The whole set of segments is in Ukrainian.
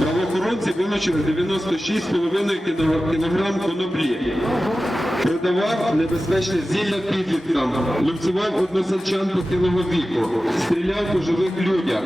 Правоохоронці вилучили 96,5 кіно- кілограм коноплі. Продавав небезпечне зілля підліткам, лупцював односельчанку кілого віку, стріляв по живих людях.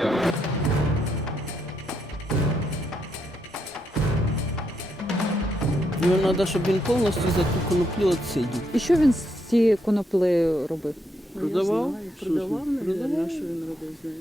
Його треба, щоб він повністю за ту коноплю відсидів. І що він з цієї конопли робив? Продавав? Продавав, Продавав. що він робив з нею.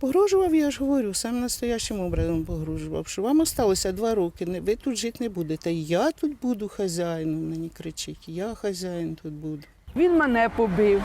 Погрожував, я ж говорю, сам настоящим образом погрожував, що вам осталося два роки, ви тут жити не будете. Я тут буду хазяїном, мені кричить, я хазяїн тут буду. Він мене побив,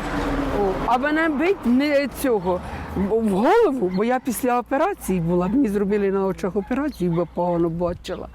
а мене бить не цього в голову, бо я після операції була. Мені зробили на очах операцію, бо погано бачила.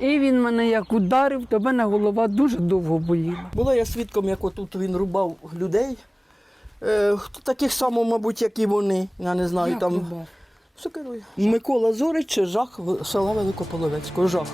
І він мене як ударив, то мене голова дуже довго боліла. Була я свідком, як отут він рубав людей. Е, хто таких само, мабуть, як і вони. Я не знаю, Як там рубав? сокирою. Микола Зорич, жах в- села Великополовецького. Жах.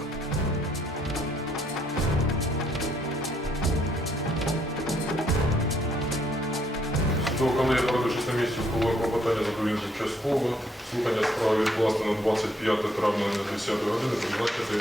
Судове колегія проведе 6 місяців ухвалила клопотання задовільнити частково. Слухання справи відкласти на 25 травня на 10 години призначити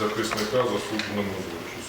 захисника за суд номер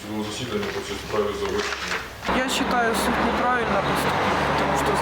Судове засідання по цій справі завершено. Я считаю, суд неправильно что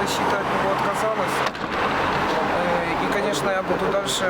защита от него отказалась. Э, И, конечно, я буду дальше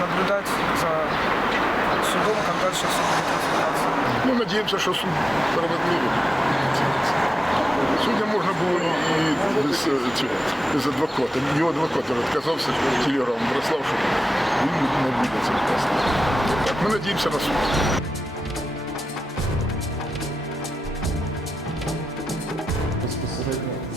наблюдать за судом, как дальше суд будет развиваться. Ну, надіємося, що суд справедливий. Судя можна було і без, е, цього, без адвоката. Його адвокат відказався, телеграм прислав, що він не буде це вказати. Так, ми надіємося на суд.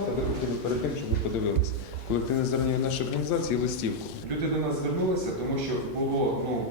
Зареєструвати, хотіли перед тим, щоб ви подивилися. Колективне звернення нашої організації листівку. Люди до нас звернулися, тому що було ну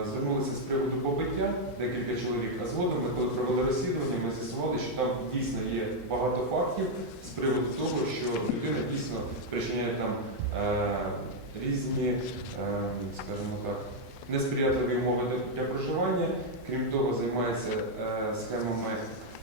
е, звернулися з приводу побиття декілька чоловік. А згодом ми коли провели розслідування, ми з'ясували, що там дійсно є багато фактів з приводу того, що людина дійсно спричиняє там е, різні, е, скажімо так. Несприятливі умови для проживання, крім того, займається схемами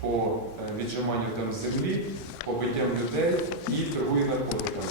по віджиманню там землі, побиттям людей і торгує наркотиками.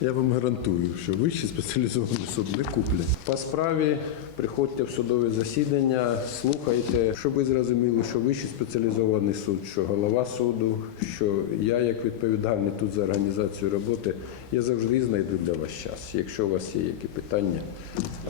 Я вам гарантую, що вищий спеціалізований суд не куплять. По справі приходьте в судове засідання, слухайте, щоб ви зрозуміли, що вищий спеціалізований суд, що голова суду, що я, як відповідальний тут за організацію роботи, я завжди знайду для вас час. Якщо у вас є які питання,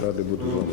радий буду з вами.